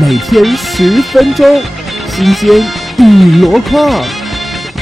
每天十分钟，新鲜一箩筐，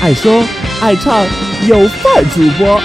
爱说爱唱有范主播，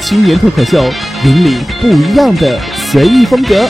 青年脱口秀，引领不一样的随意风格，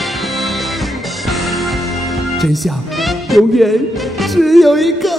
真相永远只有一个。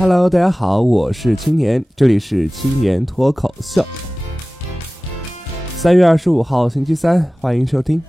Hello，大家好，我是青年，这里是青年脱口秀。三月二十五号，星期三，欢迎收听。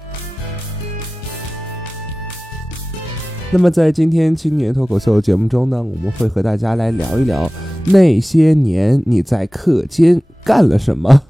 那么，在今天青年脱口秀节目中呢，我们会和大家来聊一聊那些年你在课间干了什么。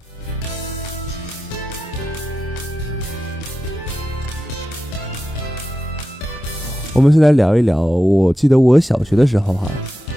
我们先来聊一聊，我记得我小学的时候哈。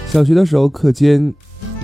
小学的时候，课间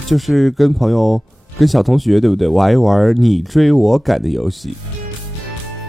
就是跟朋友、跟小同学，对不对？玩一玩你追我赶的游戏，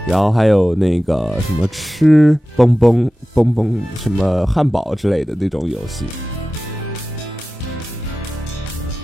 然后还有那个什么吃蹦蹦蹦蹦什么汉堡之类的那种游戏。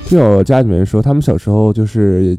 听我家里面说，他们小时候就是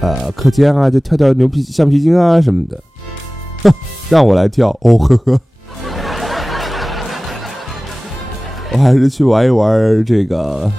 呃课间啊，就跳跳牛皮橡皮筋啊什么的，让我来跳，哦呵呵。我还是去玩一玩这个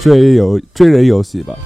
追游追人游戏吧。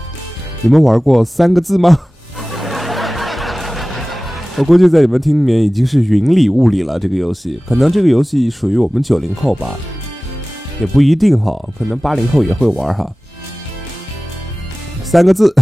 你们玩过三个字吗？我估计在你们听里面已经是云里雾里了。这个游戏可能这个游戏属于我们九零后吧，也不一定哈，可能八零后也会玩哈。三个字，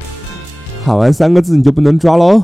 喊完三个字你就不能抓喽。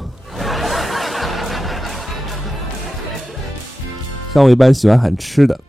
像我一般喜欢喊吃的，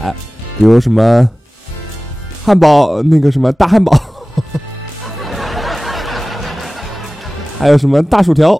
哎。比如什么汉堡，那个什么大汉堡，还有什么大薯条。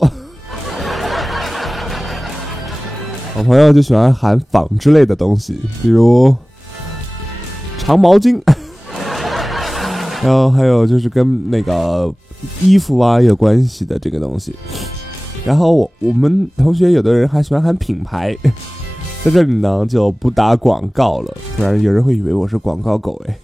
我朋友就喜欢喊纺织类的东西，比如长毛巾，然后还有就是跟那个衣服啊有关系的这个东西。然后我我们同学有的人还喜欢喊品牌。在这里呢，就不打广告了，不然有人会以为我是广告狗哎。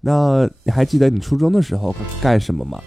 那你还记得你初中的时候干什么吗？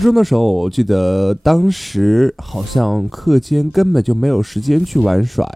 初中的时候，我记得当时好像课间根本就没有时间去玩耍，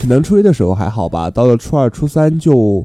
可能初一的时候还好吧，到了初二、初三就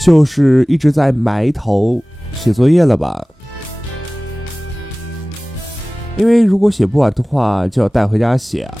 就是一直在埋头写作业了吧。因为如果写不完的话，就要带回家写啊。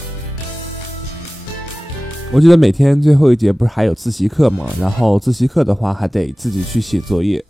我记得每天最后一节不是还有自习课吗？然后自习课的话还得自己去写作业。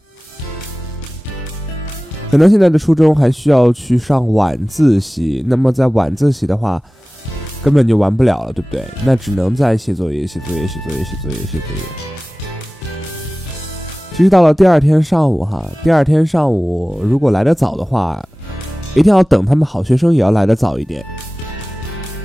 可能现在的初中还需要去上晚自习，那么在晚自习的话，根本就玩不了了，对不对？那只能在写作业、写作业、写作业、写作业、写作业。其实到了第二天上午哈，第二天上午如果来得早的话，一定要等他们好学生也要来得早一点，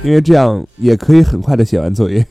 因为这样也可以很快的写完作业。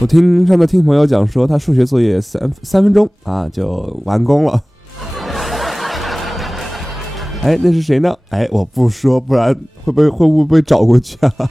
我听上次听朋友讲说，他数学作业三三分钟啊就完工了。哎，那是谁呢？哎，我不说，不然会不会会不会被找过去啊？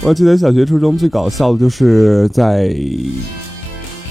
我记得小学、初中最搞笑的就是在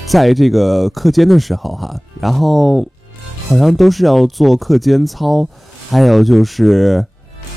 在这个课间的时候哈，然后好像都是要做课间操，还有就是。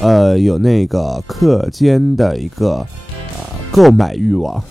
呃，有那个课间的一个呃购买欲望，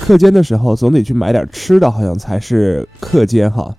课间的时候总得去买点吃的，好像才是课间哈。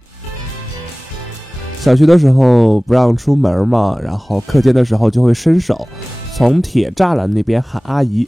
小学的时候不让出门嘛，然后课间的时候就会伸手从铁栅栏那边喊阿姨：“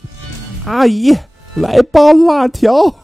阿姨，来包辣条。”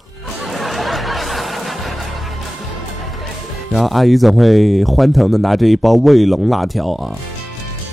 然后阿姨总会欢腾的拿着一包卫龙辣条啊。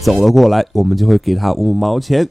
走了过来，我们就会给他五毛钱。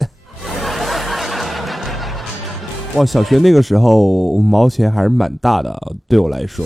哇，小学那个时候五毛钱还是蛮大的，对我来说。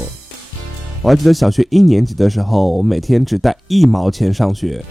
我还记得小学一年级的时候，我每天只带一毛钱上学。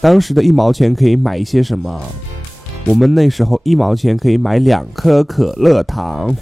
当时的一毛钱可以买一些什么？我们那时候一毛钱可以买两颗可乐糖。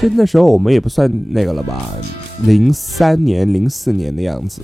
就那时候我们也不算那个了吧？零三年、零四年的样子。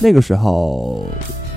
那个时候，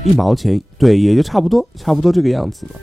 一毛钱，对，也就差不多，差不多这个样子了。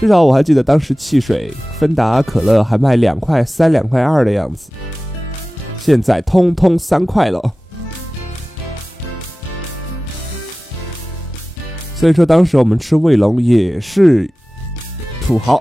至少我还记得当时汽水芬达可乐还卖两块三、两块二的样子，现在通通三块了。所以说，当时我们吃卫龙也是土豪。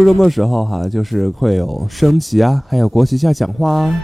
初中的时候哈，就是会有升旗啊，还有国旗下讲话啊。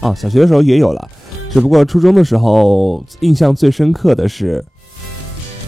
啊，小学的时候也有了，只不过初中的时候印象最深刻的是，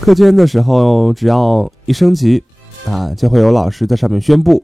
课间的时候只要一升旗啊，就会有老师在上面宣布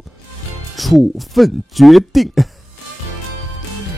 处分决定。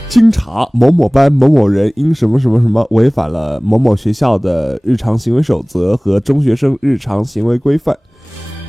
经查，某某班某某人因什么什么什么违反了某某学校的日常行为守则和中学生日常行为规范，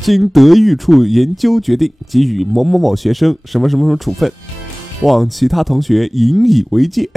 经德育处研究决定给予某某某学生什么什么什么处分，望其他同学引以为戒。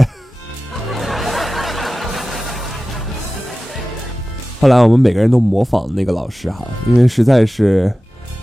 后来我们每个人都模仿那个老师哈，因为实在是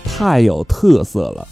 太有特色了，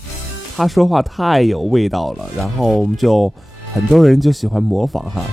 他说话太有味道了，然后我们就。很多人就喜欢模仿哈，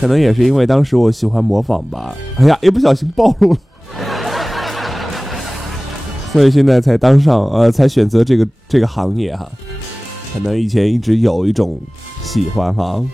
可能也是因为当时我喜欢模仿吧。哎呀，一不小心暴露了，所以现在才当上呃，才选择这个这个行业哈。可能以前一直有一种喜欢哈。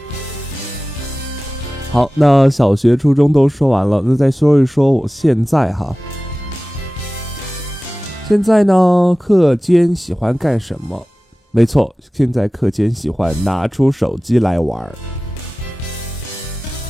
好，那小学、初中都说完了，那再说一说我现在哈。现在呢，课间喜欢干什么？没错，现在课间喜欢拿出手机来玩儿，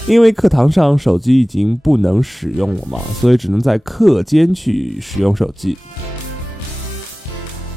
因为课堂上手机已经不能使用了嘛，所以只能在课间去使用手机。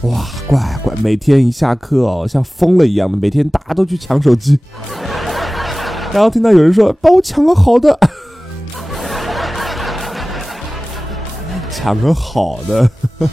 哇，乖乖，每天一下课哦，像疯了一样的，每天大家都去抢手机，然后听到有人说帮我抢个好的，抢个好的。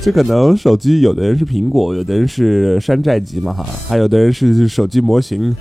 这可能手机有的人是苹果，有的人是山寨机嘛哈，还有的人是手机模型。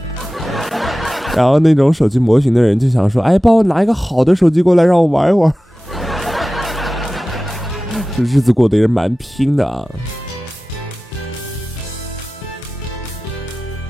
然后那种手机模型的人就想说：“哎，帮我拿一个好的手机过来，让我玩一玩。”这日子过得也蛮拼的啊。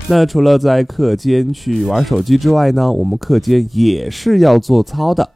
那除了在课间去玩手机之外呢，我们课间也是要做操的。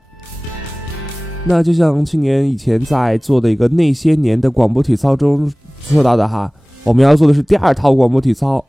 那就像去年以前在做的一个那些年的广播体操中说到的哈，我们要做的是第二套广播体操。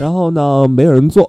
然后呢，没有人做，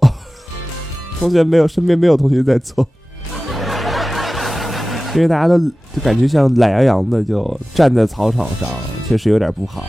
同学没有，身边没有同学在做，因为大家都就感觉像懒洋洋的，就站在操场上，确实有点不好。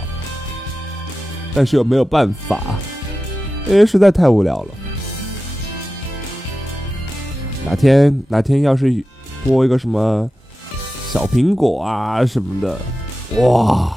但是又没有办法，因为实在太无聊了。哪天哪天要是。播一个什么小苹果啊什么的，哇！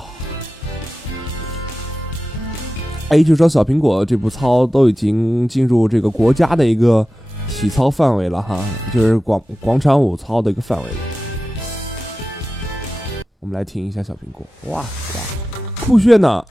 哎，就说小苹果这部操都已经进入这个国家的一个体操范围了哈，就是广广场舞操的一个范围。我们来听一下小苹果，哇哇，酷炫呢！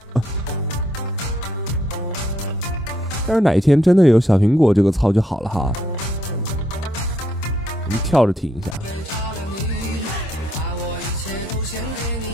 但是哪一天真的有小苹果这个操就好了哈。我们跳着听一下。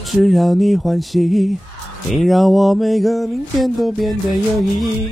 只要你欢喜，你让我每个明天都变得有意义。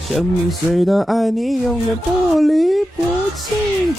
生命虽短，爱你永远不离不弃。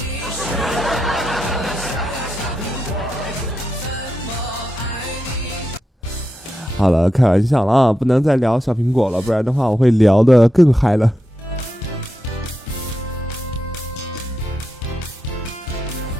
好了，开玩笑了啊，不能再聊小苹果了，不然的话我会聊的更嗨了。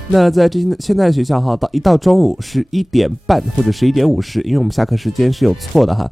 那在这现在学校哈，到一到中午十一点半或者十一点五十，因为我们下课时间是有错的哈。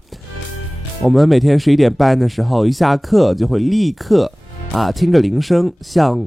我们每天十一点半的时候一下课就会立刻啊听着铃声，像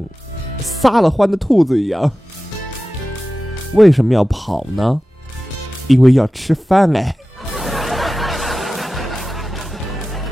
撒了欢的兔子一样。为什么要跑呢？因为要吃饭哎。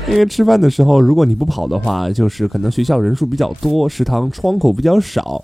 因为吃饭的时候，如果你不跑的话，就是可能学校人数比较多，食堂窗口比较少，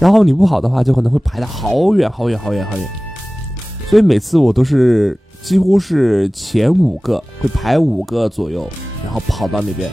然后你不跑的话，就可能会排的好远好远好远好远。所以每次我都是几乎是前五个，会排五个左右，然后跑到那边。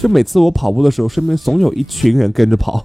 就每次我跑步的时候，身边总有一群人跟着跑。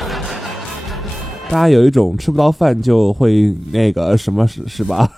大家有一种吃不到饭就会那个什么是是吧？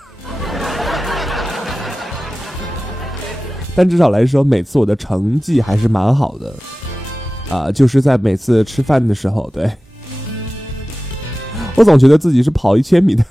但至少来说，每次我的成绩还是蛮好的，啊，就是在每次吃饭的时候，对，我总觉得自己是跑一千米的。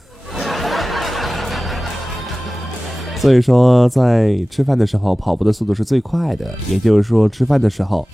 所以说，在吃饭的时候跑步的速度是最快的，也就是说，吃饭的时候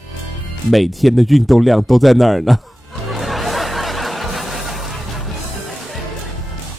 每天的运动量都在那儿呢。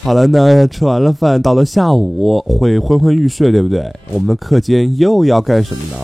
好了，那吃完了饭，到了下午会昏昏欲睡，对不对？我们的课间又要干什么呢？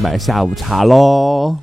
买下午茶喽。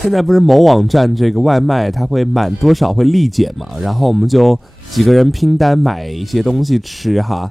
现在不是某网站这个外卖，它会满多少会立减嘛？然后我们就。几个人拼单买一些东西吃哈，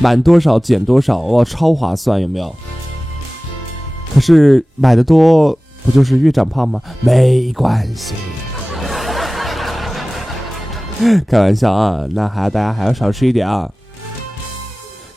满多少减多少，哇，超划算，有没有？可是买的多，不就是越长胖吗？没关系，开玩笑啊，那还要大家还要少吃一点啊。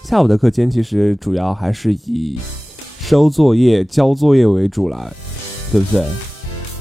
下午的课间其实主要还是以收作业、交作业为主了，对不对？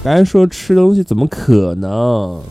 刚才说吃东西，怎么可能？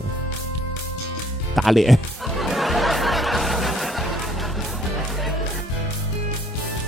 打脸。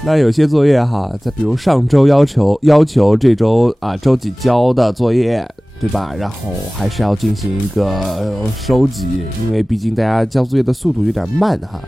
那有些作业哈，再比如上周要求要求这周啊周几交的作业，对吧？然后还是要进行一个收集，因为毕竟大家交作业的速度有点慢哈。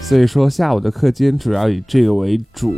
所以说下午的课间主要以这个为主。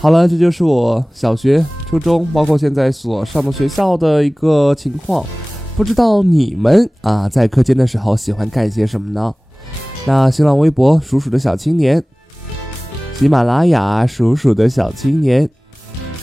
好了，这就是我小学。初中，包括现在所上的学校的一个情况，不知道你们啊，在课间的时候喜欢干些什么呢？那新浪微博“鼠鼠的小青年”，喜马拉雅“鼠鼠的小青年”，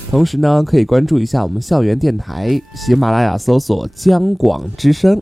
同时呢，可以关注一下我们校园电台，喜马拉雅搜索“江广之声”。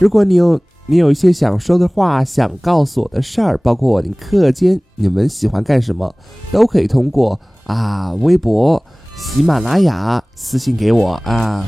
如果你有你有一些想说的话，想告诉我的事儿，包括你课间你们喜欢干什么，都可以通过啊微博。喜马拉雅私信给我啊！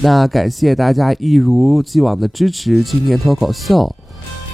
那感谢大家一如既往的支持青年脱口秀。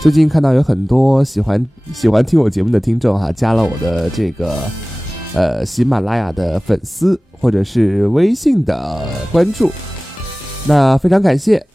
最近看到有很多喜欢喜欢听我节目的听众哈，加了我的这个呃喜马拉雅的粉丝或者是微信的关注，那非常感谢。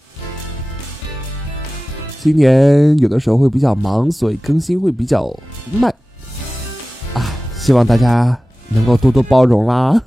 今年有的时候会比较忙，所以更新会比较慢啊，希望大家。能够多多包容啦。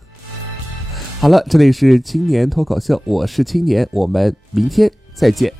好了，这里是青年脱口秀，我是青年，我们明天再见。